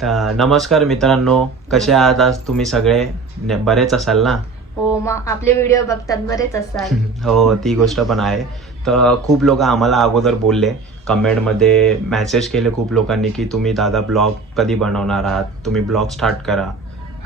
तर नमस्कार मित्रांनो कसे आहात? आज तुम्ही सगळे? ने- बरेच असाल ना? हो मग आपले व्हिडिओ बघतात बरेच असाल. हो ती गोष्ट पण आहे. तर खूप लोक आम्हाला अगोदर बोलले कमेंटमध्ये मेसेज केले खूप लोकांनी की तुम्ही दादा ब्लॉग कधी बनवणार आहात? तुम्ही ब्लॉग स्टार्ट करा.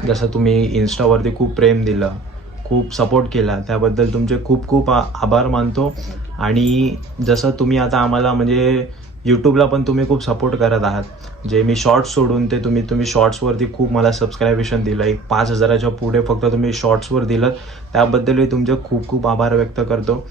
जसं तुम्ही इन्स्टावरती खूप प्रेम दिलं खूप सपोर्ट केला त्याबद्दल तुमचे खूप खूप आ- आभार मानतो. आणि जसं तुम्ही आता आम्हाला म्हणजे यूट्यूबला पण तुम्ही खूप सपोर्ट करत आहात. जे मी शॉर्ट्स सोडून ते तुम्ही तुम्ही शॉर्ट्सवरती खूप मला सबस्क्रायबेशन दिलं. एक पाच हजाराच्या पुढे फक्त तुम्ही शॉर्ट्सवर दिलं. त्याबद्दलही तुमचे खूप खूप आभार व्यक्त करतो.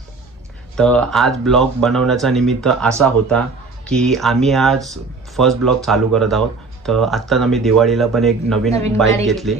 तर आज ब्लॉग बनवण्याचा निमित्त असा होता की आम्ही आज फर्स्ट ब्लॉग चालू करत आहोत. तर आत्ताच आम्ही दिवाळीला पण एक नवीन बाईक घेतली.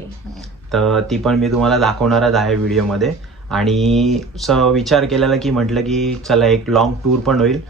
तर ती पण मी तुम्हाला दाखवणारच आहे व्हिडिओमध्ये आणि स विचार केलेला की म्हटलं की चला एक लॉंग टूर पण होईल.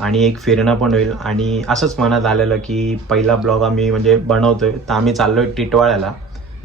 आणि एक फिरणं पण होईल. आणि असंच मनात आलेलं की पहिला ब्लॉग आम्ही म्हणजे बनवतोय तर आम्ही चाललोय टिटवाळ्याला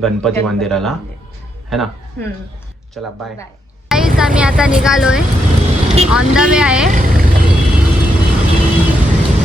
गणपती मंदिराला. है ना. चला बाय काहीच आम्ही आता निघालोय. ऑन द वे आहे.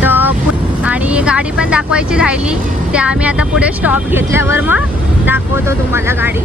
तर आणि गाडी पण दाखवायची राहिली. ते आम्ही आता पुढे स्टॉप घेतल्यावर मग दाखवतो तुम्हाला गाडी.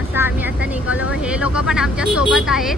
असं आम्ही आता निघालो. हे लोक पण आमच्यासोबत आहेत.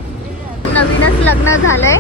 नवीनच लग्न झालंय.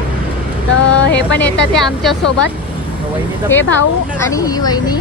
तर हे पण येतात हे आमच्यासोबत हे भाऊ आणि ही वहिनी.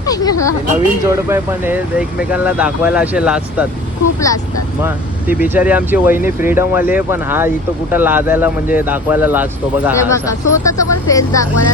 नवीन जोडपे पण हे एकमेकांना दाखवायला असे लाजतात. खूप लाजतात. मग ती बिचारी आमची वहिनी फ्रीडम वाली आहे पण हा इथं कुठं लाजायला म्हणजे दाखवायला लाजतो बघा हे हा बघा असा. स्वतःच पण फेस दाखवायला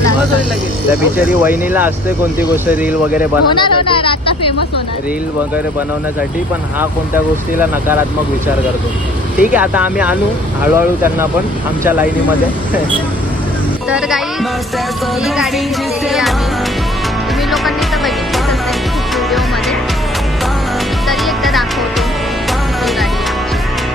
त्या बिचारी वहिनीला असते कोणती गोष्ट रील वगैरे होणार बनवण्यासाठी? होणार आता फेमस होणार. रील वगैरे बनवण्यासाठी पण हा कोणत्या गोष्टीला नकारात्मक विचार करतो? ठीक आहे आता आम्ही आणू हळूहळू त्यांना पण आमच्या लाईनीमध्ये. तर काही ही गाडी घेतलेली आहे आम्ही. तुम्ही लोकांनी तर बघितलं असेल खूप व्हिडिओमध्ये. तरी एकदा दाखवतो. ही गाडी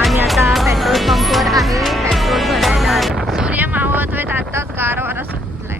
आम्ही आता पेट्रोल पंपवर आहे. पेट्रोल भरायला. सूर्य मावळतोय आताच गार वारा सुटलाय.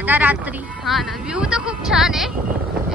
आता रात्री. हा ना व्ह्यू तर खूप छान आहे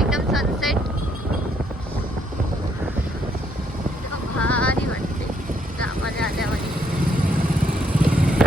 एकदम सनसेट भारी वाटते गावाला आल्यावर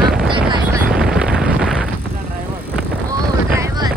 आमचा ड्रायव्हर हो ड्रायव्हर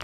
मी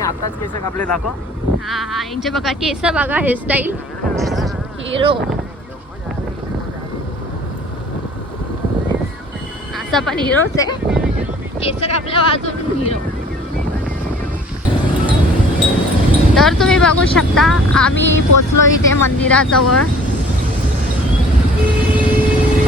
आताच केस कापले दाखव. हा हा यांचे बघा केस बघा हेअरस्टाईल हिरो असा पण हिरोच आहे. केस कापल्या वाजून हिरो तर तुम्ही बघू शकता आम्ही पोचलो इथे मंदिराजवळ.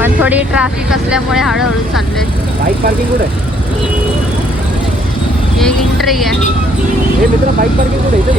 पण थोडी ट्रॅफिक असल्यामुळे हळूहळू चाललोय. बाईक पार्किंग कुठे? एक एंट्री आहे. हे मित्र बाईक पार्किंग कुठे? इथे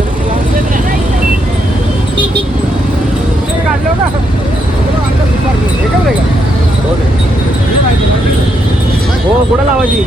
हो कुठं लावायची?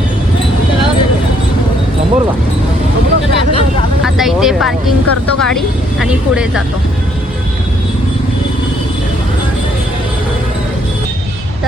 आता इथे पार्किंग करतो गाडी आणि पुढे जातो.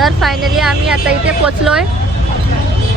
तर फायनली आम्ही आता इथे पोचलोय.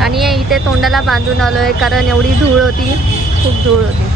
आणि इथे तोंडाला बांधून आलोय कारण एवढी धूळ होती खूप धूळ होती.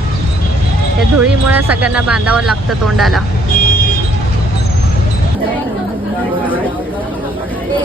त्या धुळीमुळे सगळ्यांना बांधावं लागतं तोंडाला.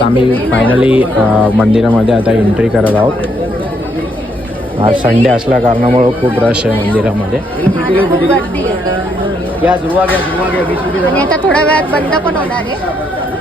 आम्ही फायनली मंदिरामध्ये आता एंट्री करत आहोत. आज संडे असल्या कारणामुळं खूप रश आहे मंदिरामध्ये. आता थोड्या वेळात बंद पण होणार आहे.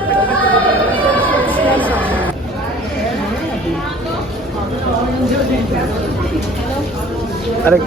अरे.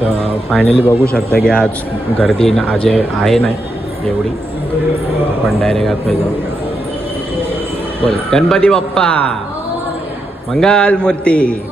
तर फायनली बघू शकता की आज गर्दी ना- आज आहे नाही एवढी. पण डायरेक्ट आत जाऊ बोल. गणपती बाप्पा. मंगल मूर्ती.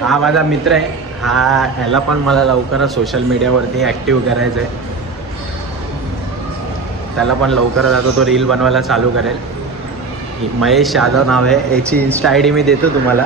हा माझा मित्र आहे. हा ह्याला पण मला लवकरच सोशल मीडियावरती ॲक्टिव्ह करायचं आहे त्याला पण लवकरच आता तो रील बनवायला चालू करेल. महेश यादव नाव आहे. याची इन्स्टा आय डी मी देतो तुम्हाला.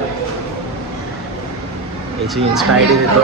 याची इन्स्टा आय डी देतो.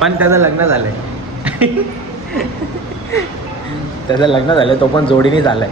पण त्याचं लग्न झालं आहे त्याचं लग्न झालं तो पण जोडीने झालाय.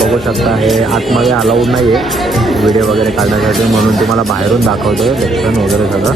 बघू शकता हे आतमध्ये अलाउड नाही आहे व्हिडिओ वगैरे काढण्यासाठी म्हणून तुम्हाला बाहेरून दाखवतो दर्शन वगैरे सगळं.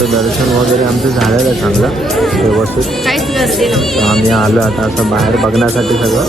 तर दर्शन वगैरे आमचं झालेलं आहे चांगलं व्यवस्थित. आम्ही आलो आता असं बाहेर बघण्यासाठी सगळं.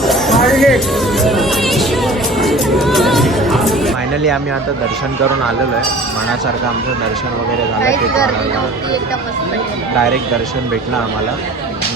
फायनली आम्ही आता दर्शन करून आलेलो आहे. मनासारखं आमचं दर्शन वगैरे झालं डायरेक्ट दर्शन भेटलं आम्हाला.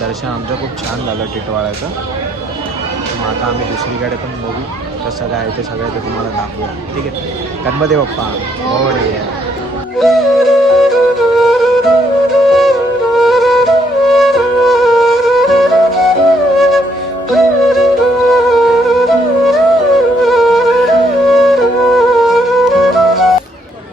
दर्शन आमचं खूप छान झालं टिटवाळ्याचं. मग आता आम्ही दुसरीकडे पण बघू. कसं काय आहे ते सगळं ते तुम्हाला दाखवूया. ठीक आहे? गणपती बाप्पा. हो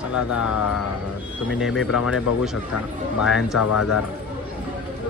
चला तुम्ही नेहमीप्रमाणे बघू शकता बायांचा बाजार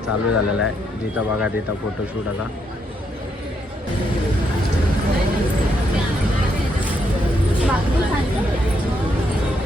चालू झालेला आहे. जिथं बघा तिथं फोटोशूट आता.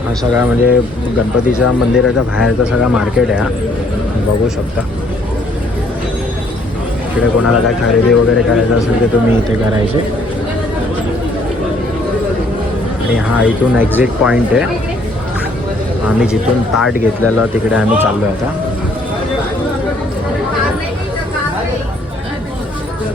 हा सगळा म्हणजे गणपतीच्या मंदिराच्या बाहेरचा सगळा मार्केट आहे हा. बघू शकता. इकडे कोणाला काय खरेदी वगैरे करायचं असेल तर तुम्ही इथे करायचे. आणि हा इथून एक्झिट पॉईंट आहे. आम्ही जिथून ताट घेतलेलं तिकडे आम्ही चाललो आता.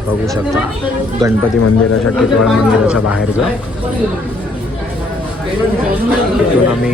बघू शकता. गणपती मंदिराच्या टिटवाळा मंदिराच्या बाहेरचं. तिथून आम्ही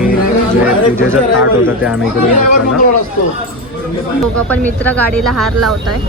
जे पूजेचं ताट होतं ते आम्ही इकडून घेतलेलं दोघं पण मित्र गाडीला हार लावताय.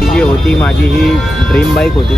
ही जी होती माझी ही ड्रीम बाईक होती.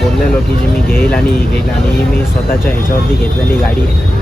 बोललेलो की जी मी घेईल आणि घेईल आणि मी स्वतःच्या ह्याच्यावरती घेतलेली गाडी. आहे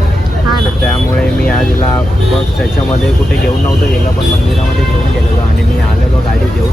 हा त्यामुळे मी आजला बघ त्याच्यामध्ये कुठे घेऊन नव्हतं गेलं पण मंदिरामध्ये घेऊन गेलेलो आणि मी आलेलो गाडी घेऊन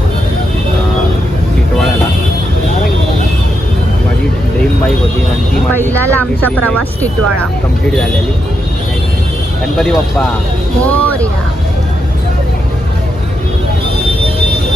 टिटवाळ्याला माझी ड्रीम बाईक होती आणि ती पहिला लांबचा प्रवास टिटवाळा. कंप्लीट झालेली. गणपती बाप्पा. मोर्या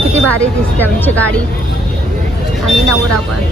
किती भारी दिसते आमची गाडी. आणि नवरा पण.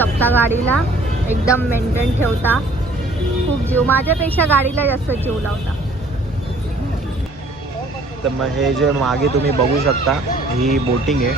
जपता गाडीला एकदम मेंटेन ठेवता. खूप जीव माझ्यापेक्षा गाडीला जास्त जीव लावता. तर मग हे जे मागे तुम्ही बघू शकता ही बोटिंग आहे.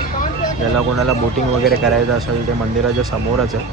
ज्याला कोणाला बोटिंग वगैरे करायचं असेल ते मंदिराच्या समोरच आहे.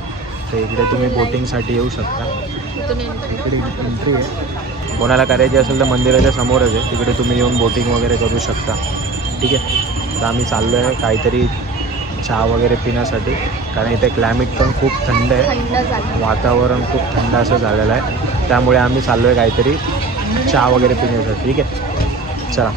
तर इकडे तुम्ही बोटिंगसाठी येऊ शकता. इकडे एंट्री आहे. कोणाला करायची असेल तर मंदिराच्या समोरच आहे. तिकडे तुम्ही येऊन बोटिंग वगैरे करू शकता. ठीक आहे? तर आम्ही चाललो आहे काहीतरी चहा वगैरे पिण्यासाठी. कारण इथे क्लायमेट पण खूप थंड आहे. वातावरण खूप थंड असं झालेलं आहे. त्यामुळे आम्ही चाललो आहे काहीतरी चहा वगैरे पिण्यासाठी. ठीक आहे? चला.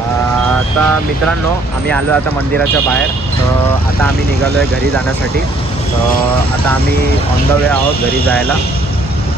आता मित्रांनो आम्ही आलो आता मंदिराच्या बाहेर. तर आता आम्ही निघालो आहे घरी जाण्यासाठी. तर आता आम्ही ऑन द वे आहोत घरी जायला.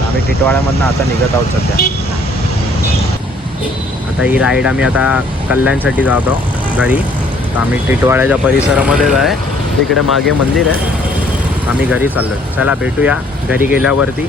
आम्ही टिटवाळ्यामधनं आता निघत आहोत सध्या. आता ही राईड आम्ही आता कल्याणसाठी जातो घरी. तर आम्ही टिटवाळ्याच्या परिसरामध्येच आहे. तिकडे मागे मंदिर आहे. आम्ही घरी चाललो चला भेटूया घरी गेल्यावरती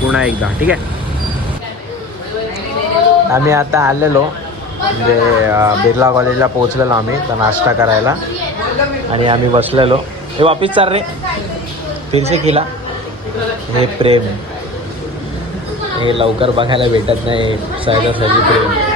पुन्हा एकदा. ठीक आहे? आम्ही आता आलेलो. म्हणजे बिर्ला कॉलेजला पोहोचलेलो आम्ही तर नाश्ता करायला. आणि आम्ही बसलेलो. हे वापिस चाल रे. फिरसे केला. हे प्रेम. हे लवकर बघायला भेटत नाही. सहजासहजी प्रेम.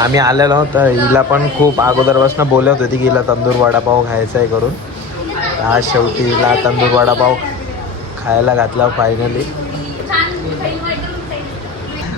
आम्ही आलेलो तर हिला पण खूप अगोदरपासून बोलत होती की हिला तंदूर वडापाव खायचा आहे करून. आज शेवटी हिला तंदूर वडापाव खायला घातला फायनली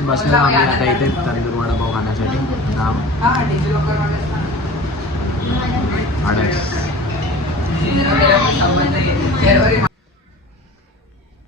बसलो आम्ही आता इथे तंदूर वडापाव खाण्यासाठी. नाम?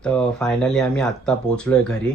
तर फायनली आम्ही आत्ता पोचलो आहे घरी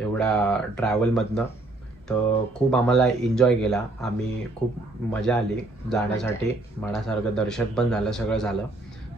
एवढा ट्रॅव्हलमधनं तर खूप आम्हाला एन्जॉय केला. आम्ही खूप मजा आली जाण्यासाठी. मनासारखं दर्शन पण झालं सगळं झालं.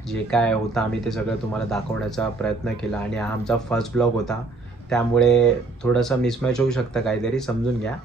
जे काय होतं आम्ही ते सगळं तुम्हाला दाखवण्याचा प्रयत्न केला. आणि हा आमचा फर्स्ट ब्लॉग होता. त्यामुळे थोडंसं मिसमॅच होऊ शकतं काहीतरी समजून घ्या.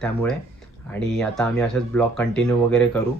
त्यामुळे. आणि आता आम्ही असेच ब्लॉग कंटिन्यू वगैरे करू.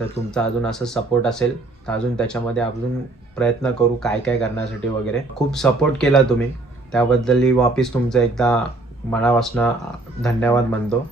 तर तुमचा अजून असं सपोर्ट असेल तर अजून त्याच्यामध्ये अजून प्रयत्न करू काय काय करण्यासाठी वगैरे. खूप सपोर्ट केला तुम्ही. त्याबद्दलही वापिस तुमचं एकदा मनापासनं धन्यवाद मानतो.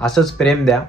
असंच प्रेम द्या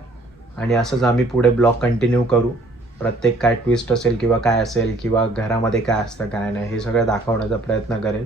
आणि असंच आम्ही पुढे ब्लॉग कंटिन्यू करू. प्रत्येक काय ट्विस्ट असेल किंवा काय असेल किंवा घरामध्ये काय असतं काय नाही हे सगळं दाखवण्याचा प्रयत्न करेल.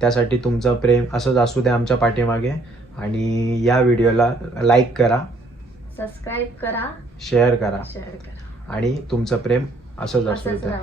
त्यासाठी तुमचं प्रेम असंच असू द्या आमच्या पाठीमागे आणि या व्हिडिओला लाईक करा सबस्क्राईब करा. शेअर करा शेअर करा. आणि तुमचं प्रेम असंच असू द्या.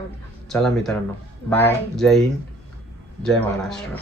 चला मित्रांनो बाय. जय हिंद जय महाराष्ट्र.